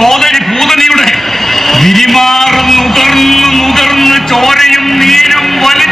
സോദരി പൂതനിയുടെ വിരിമാറും നുകർന്ന് നുകർന്ന് ചോരയും നീരും വലി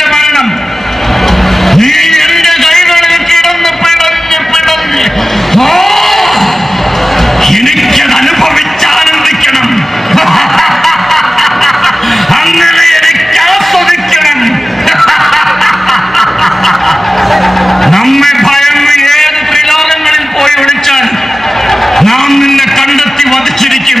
നാം നിന്നെ കണ്ടെത്തി വധിച്ചിരിക്കും.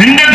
നിന്റെ